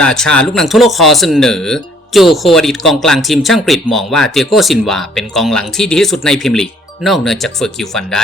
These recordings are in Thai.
ราชาลูกหนังทั่วโลกคอเสนอโจโคอดีตกองกลางทีมช่างกรีดมองว่าเตียโกซินวาเป็นกองหลังที่ดีที่สุดในพรีเมียร์ลีกนอกเหนือจากเฟอร์คิวฟันได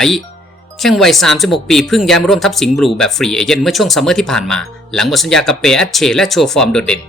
แข้งวัย 36 ปีเพิ่งย้ายมาร่วมทัพสิงห์บลูแบบฟรีเอเจนต์เมื่อช่วงซัมเมอร์ที่ผ่านมา หลังหมดสัญญากับเปแอตเชและโชว์ฟอร์มโดดเด่น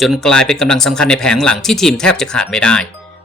จนกลายเป็นกำลังสำคัญในแผงหลังที่ทีมแทบจะขาดไม่ได้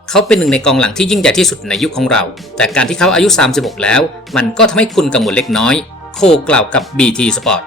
เขาเป็นหนึ่งในกองหลังที่ยิ่งใหญ่ที่สุดในยุคของเรา แต่การที่เขาอายุ 36 แล้ว มันก็ทำให้คุณกังวลเล็กน้อย โคกล่าวกับ BT Sport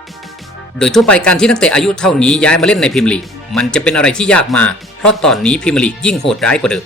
โดยทั่วไปการที่นักเตะอายุเท่านี้ย้ายมาเล่นในพรีเมียร์ลีกมันจะเป็นอะไรที่ยากมาก เพราะตอนนี้พรีเมียร์ลีกยิ่งโหดร้ายกว่าเดิม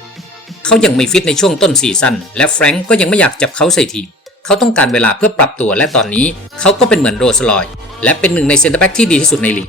เขายังไม่ฟิตในช่วงต้นซีซั่นและแฟรงก์ก็ยังไม่อยากจับเขาใส่ทีม เขาต้องการเวลาเพื่อปรับตัวและตอนนี้เขาก็เป็นเหมือนโรสลอย และเป็นหนึ่งในเซนเตอร์แบ็กที่ดีที่สุดในลีก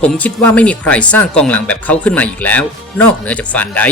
ผมคิดว่าไม่มีใครสร้างกองหลังแบบเขาขึ้นมาอีกแล้ว นอกเหนือจากฟานได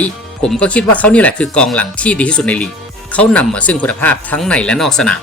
ผมก็คิดว่าเขานี่แหละคือกองหลังที่ดีที่สุดในลีก เขานำมาซึ่งคุณภาพทั้งในและนอกสนาม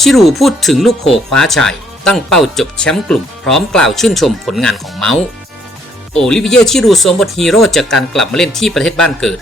ชิรูพูดถึงลูกโขคว้าชัย ตั้งเป้าจบแชมป์กลุ่มพร้อมกล่าวชื่นชมผลงานของเมาส์โอลิเวียชิรูสวมบทฮีโร่จากการกลับมาเล่นที่ประเทศบ้านเกิด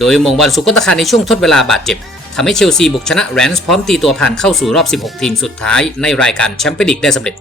โดยมงบอลสุกตะคารในช่วงทดเวลาบาดเจ็บทำให้เชลซีบุกชนะแรนส์พร้อมตีตัวผ่านเข้าสู่รอบ 16 ทีมสุดท้ายในรายการแชมเปี้ยนลีกได้สำเร็จ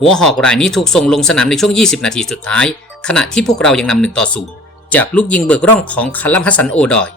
หัวหอกรายนี้ถูกส่งลงสนามในช่วง 20 นาทีสุดท้าย ขณะที่พวกเรายังนำหนึ่งต่อศูนย์จากลูกยิงเบิกร่องของคาลัมฮัสซันโอดอย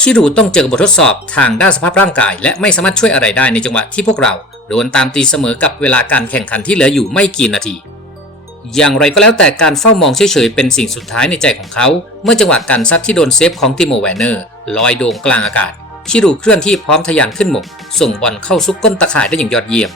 ชิรูต้องเจอบททดสอบทางด้านสภาพร่างกาย และไม่สามารถช่วยอะไรได้ในจังหวะที่พวกเรา โดนตามตีเสมอกับเวลาการแข่งขันที่เหลืออยู่ไม่กี่นาที อย่างไรก็แล้วแต่การเฝ้ามองเฉยๆเป็นสิ่งสุดท้ายในใจของเขา เมื่อจังหวะการซัดที่โดนเซฟของติโมแวนเนอร์ลอยโด่งกลางอากาศ ชิรูเคลื่อนที่พร้อมทะยานขึ้นหมกส่งบอลเข้าซุกก้นตะข่ายได้อย่างยอดเยี่ยม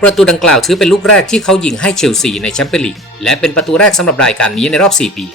ประตูดังกล่าวถือเป็นลูกแรกที่เขายิงให้เชลซีในแชมเปี้ยนลีกและเป็นประตูแรกสำหรับรายการนี้ในรอบ 4 ปี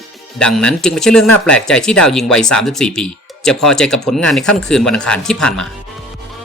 ดังนั้นจึงไม่ใช่เรื่องน่าแปลกใจที่ดาวยิงวัย 34 ปี จะพอใจกับผลงานในค่ำคืนวันอังคารที่ผ่านมา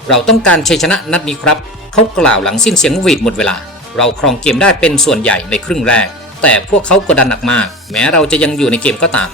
เราต้องการชัยชนะนัดนี้ครับ เขากล่าวหลังสิ้นเสียงวีดหมดเวลา เราครองเกมได้เป็นส่วนใหญ่ในครึ่งแรก แต่พวกเขากดดันหนักมาก แม้เราจะยังอยู่ในเกมก็ตาม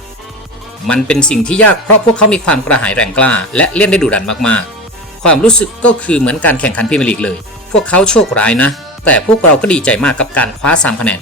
มันเป็นสิ่งที่ยากเพราะพวกเขามีความกระหายแรงกล้า และเล่นได้ดุดันมากๆ ความรู้สึกก็คือเหมือนการแข่งขันพรีเมียร์ลีกเลย พวกเขาโชคร้ายนะ แต่พวกเราก็ดีใจมากกับการคว้า3คะแนน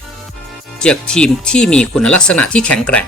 จากทีมที่มีคุณลักษณะที่แข็งแกร่ง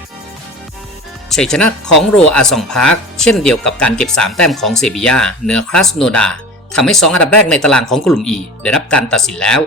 ชัยชนะของโรอาซองพาร์คเช่นเดียวกับการเก็บ 3 แต้มของเซบียาเหนือคลาสโนดา ทำให้ 2 อันดับแรกในตารางของกลุ่ม E ได้รับการตัดสินแล้ว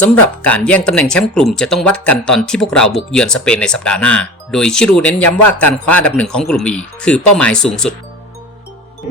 สำหรับการแย่งตำแหน่งแชมป์กลุ่มจะต้องวัดกันตอนที่พวกเราบุกเยือนสเปนในสัปดาห์หน้า โดยชิรูเน้นย้ำว่าการคว้าอันดับหนึ่งของกลุ่ม E คือเป้าหมายสูงสุด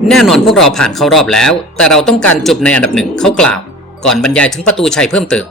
แน่นอนพวกเราผ่านเข้ารอบแล้ว แต่เราต้องการจบในอันดับหนึ่งเขากล่าว ก่อนบรรยายถึงประตูชัยเพิ่มเติม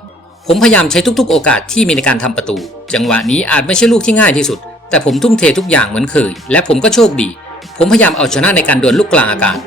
ผมพยายามใช้ทุกๆ โอกาสที่มีในการทำประตู จังหวะนี้อาจไม่ใช่ลูกที่ง่ายที่สุด แต่ผมทุ่มเททุกอย่างเหมือนเคย และผมก็โชคดี ผมพยายามเอาชนะในการดวลลูกกลางอากาศ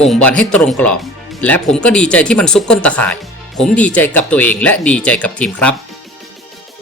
ม่งบอลให้ตรงกรอบ และผมก็ดีใจที่มันซุกก้นตะข่าย ผมดีใจกับตัวเองและดีใจกับทีมครับ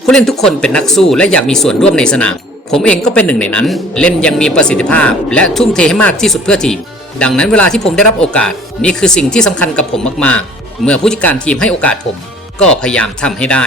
ผู้เล่นทุกคนเป็นนักสู้และอยากมีส่วนร่วมในสนาม ผมเองก็เป็นหนึ่งในนั้น เล่นยังมีประสิทธิภาพ และทุ่มเทให้มากที่สุดเพื่อทีม ดังนั้นเวลาที่ผมได้รับโอกาส นี่คือสิ่งที่สำคัญกับผมมากๆ เมื่อผู้จัดการทีมให้โอกาสผม ก็พยายามทำให้ได้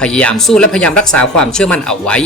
พยายามสู้และพยายามรักษาความเชื่อมั่นเอาไว้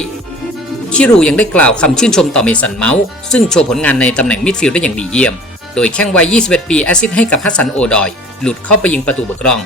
ชิรูยังได้กล่าวคำชื่นชมต่อเมสันเมาส์ซึ่งโชว์ผลงานในตำแหน่งมิดฟิลด์ได้อย่างดีเยี่ยม โดยแข้งวัย 21 ปีแอสซิสต์ให้กับฮัสซันโอดอย หลุดเข้าไปยิงประตูเบิกร่อง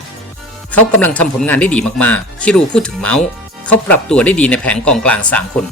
เขากำลังทำผลงานได้ดีมากๆชิรูพูดถึงเมาส์ เขาปรับตัวได้ดีในแผงกองกลาง 3 คน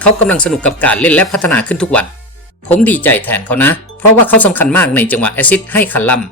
เขากำลังสนุกกับการเล่นและพัฒนาขึ้นทุกวัน ผมดีใจแทนเขานะ เพราะว่าเขาสำคัญมากในจังหวะแอสซิสต์ให้คันลัม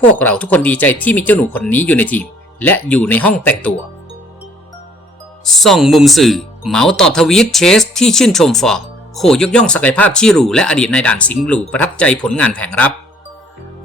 พวกเราทุกคนดีใจที่มีเจ้าหนูคนนี้อยู่ในทีม และอยู่ในห้องแต่งตัวส่องมุมสื่อ เมาส์ตอบทวีตเชสที่ชื่นชมฟอร์ม โขยกย่องศักยภาพชิรูและอดีตนายด่านสิงห์บลูประทับใจผลงานแผงรับ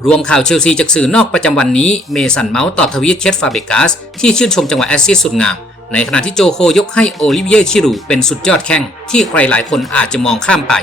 รวมข่าวเชลซีจากสื่อนอกประจำวันนี้เมสันเมาส์ตอบทวีตเชสฟาเบกัสที่ชื่นชมจังหวะแอสซิสสุดงาม ในขณะที่โจโคยกให้โอลิเวียชิรูเป็นสุดยอดแข้งที่ใครหลายคนอาจจะมองข้ามไป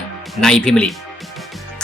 ในพรีเมียร์ลีก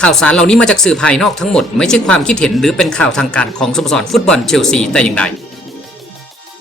ข่าวสารเหล่านี้มาจากสื่อภายนอกทั้งหมดไม่ใช่ความคิดเห็นหรือเป็นข่าวทางการของสโมสรฟุตบอลเชลซีแต่อย่างใด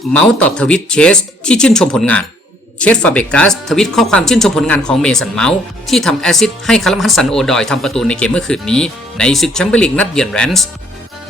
เมาส์ตอบทวิตเชสที่ชื่นชมผลงาน เชสฟาเบกัสทวิตข้อความชื่นชมผลงานของเมสันเมาส์ที่ทำแอซิสต์ให้คาร์ลฮัสซันโอดอยทำประตูในเกมเมื่อคืนนี้ ในศึกแชมเปี้ยนลีกนัดเยือนแรนส์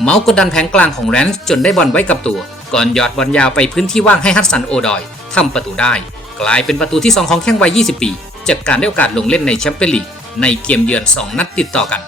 เมาส์กดดันแผงกลางของแรนส์จนได้บอลไว้กับตัว ก่อนหยอดบอลยาวไปพื้นที่ว่างให้ฮัสซันโอดอยทำประตูได้ กลายเป็นประตูที่ 2 ของแข้งวัย 20 ปี จากการได้โอกาสลงเล่นในแชมเปี้ยนลีกในเกมเยือน 2 นัดติดต่อกัน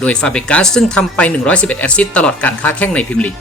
โดยฟาเบกัสซึ่งทำไป 111 แอซิสตลอดการค้าแข้งในพรีเมียร์ลีก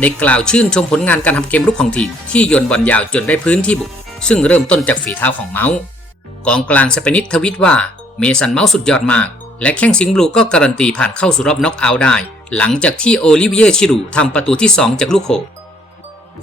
ได้กล่าวชื่นชมผลงานการทำเกมรุกของทีมที่โยนบอลยาวจนได้พื้นที่บุก ซึ่งเริ่มต้นจากฝีเท้าของเมาส์กองกลางสเปนิสทวิตว่าเมสันเมาส์สุดยอดมาก และแข้งสิงห์บลูก็การันตีผ่านเข้าสู่รอบน็อกเอาท์ได้ หลังจากที่โอลิเวียชิรูทำประตูที่ 2 จากลูกโข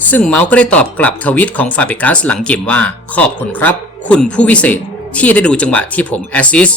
ซึ่งเมาส์ก็ได้ตอบกลับทวิตของฟาเบกัสหลังเกมว่า ขอบคุณครับ คุณผู้วิเศษที่ได้ดูจังหวะที่ผมแอสซิส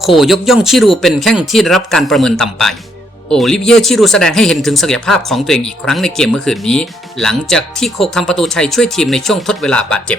โคยกย่องชิรูเป็นแข้งที่ได้รับการประเมินต่ำไป ลิเวียชิรูแสดงให้เห็นถึงศักยภาพของตัวเองอีกครั้งในเกมเมื่อคืนนี้ หลังจากที่โคกทำประตูชัยช่วยทีมในช่วงทดเวลาบาดเจ็บ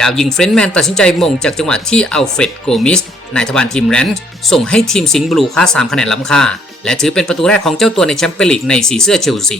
ดาวยิงเฟรนด์แมนตัดสินใจมงจากจังหวะที่อัลเฟรดโกมิสนายทวารทีมแรนด์ส่งให้ทีมสิงห์บลูคว้า3คะแนนล้ำค่า และถือเป็นประตูแรกของเจ้าตัวในแชมเปี้ยนลีกในสีเสื้อเชลซี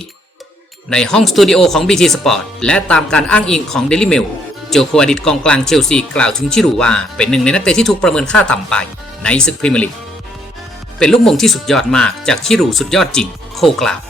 ในห้องสตูดิโอของ BT Sport และตามการอ้างอิงของ Daily Mail โจโคอดิตกองกลางเชลซีกล่าวถึงชิรูว่า เป็นหนึ่งในนักเตะที่ถูกประเมินค่าต่ำไปในศึกพรีเมียร์ลีก เป็นลูกมงที่สุดยอดมากจากชิรูสุดยอดจริง โคกล่าว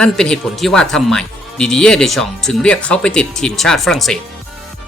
นั่นเป็นเหตุผลที่ว่าทำไมดิดิเย่เดชองถึงเรียกเขาไปติดทีมชาติฝรั่งเศส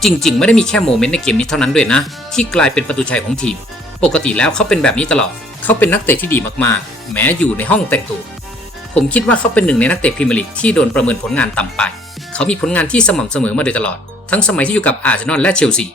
จริง ๆ ไม่ได้มีแค่โมเมนต์ในเกมนี้เท่านั้นด้วยนะ ที่กลายเป็นประตูชัยของทีม ปกติแล้วเขาเป็นแบบนี้ตลอด เขาเป็นนักเตะที่ดีมากๆ แม้อยู่ในห้องแต่งตัว ผมคิดว่าเขาเป็นหนึ่งในนักเตะพรีเมียร์ลีกที่โดนประเมินผลงานต่ำไป เขามีผลงานที่สม่ำเสมอมาโดยตลอด ทั้งสมัยที่อยู่กับอาร์เซนอลและเชลซี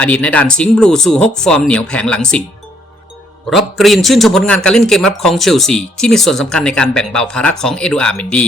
อดีตในด่านสิงห์บลูสู่ฮกฟอร์มเหนียวแผงหลังสิงห์ ร็อบกรีนชื่นชมผลงานการเล่นเกมรับของเชลซีที่มีส่วนสำคัญในการแบ่งเบาภาระของเอดูอาร์เมนดี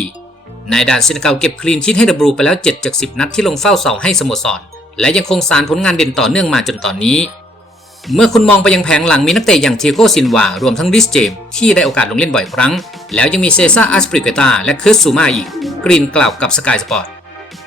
นายด่านเซนเกาเก็บคลีนชิทให้เดอะบลูไปแล้ว 7 จาก 10 นัดที่ลงเฝ้าเสาให้สโมสร และยังคงสารผลงานเด่นต่อเนื่องมาจนตอนนี้ เมื่อคุณมองไปยังแผงหลังมีนักเตะอย่างเทโกซินวารวมทั้งริสเจม ที่ได้โอกาสลงเล่นบ่อยครั้ง แล้วยังมีเซซ่าอัสปริเกตาและคริสซูมาอีก กรีนกล่าวกับสกายสปอร์ต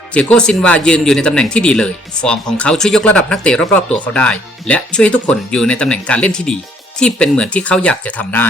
เทโกซินวายืนอยู่ในตำแหน่งที่ดีเลย ฟอร์มของเขาช่วยยกระดับนักเตะรอบๆตัวเขาได้ และช่วยให้ทุกคนอยู่ในตำแหน่งการเล่นที่ดี ที่เป็นเหมือนที่เขาอยากจะทำได้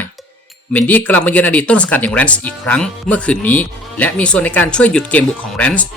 เมนดี้กลับมาเยือนอดีตต้นสังกัดอย่างแรนส์อีกครั้งเมื่อคืนนี้ และมีส่วนในการช่วยหยุดเกมบุกของแรนส์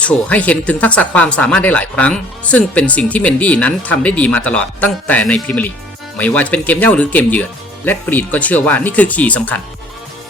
โชว์ให้เห็นถึงทักษะความสามารถได้หลายครั้ง ซึ่งเป็นสิ่งที่เมนดี้นั้นทำได้ดีมาตลอดตั้งแต่ในพรีเมียร์ลีกไม่ว่าจะเป็นเกมเย่าหรือเกมเยือน และกรีนก็เชื่อว่านี่คือคีย์สำคัญ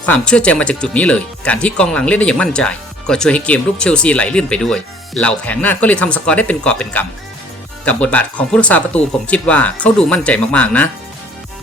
ความเชื่อใจมาจากจุดนี้เลย การที่กองหลังเล่นได้อย่างมั่นใจ ก็ช่วยให้เกมรุกเชลซีไหลลื่นไปด้วยเหล่าแผงหน้าก็เลยทำสกอร์ได้เป็นกอบเป็นกำกับบทบาทของผู้รักษาประตูผมคิดว่าเขาดูมั่นใจมากๆนะ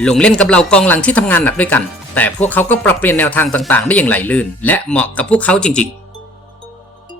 ลงเล่นกับเรากองหลังที่ทำงานหนักด้วยกัน แต่พวกเขาก็ปรับเปลี่ยนแนวทางต่างๆ ได้อย่างไหลลื่น และเหมาะกับพวกเขาจริง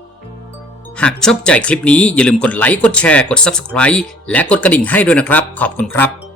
ๆ หากชอบใจคลิปนี้อย่าลืมกดไลค์กดแชร์กด Subscribe และกดกระดิ่งให้ด้วยนะครับ ขอบคุณครับ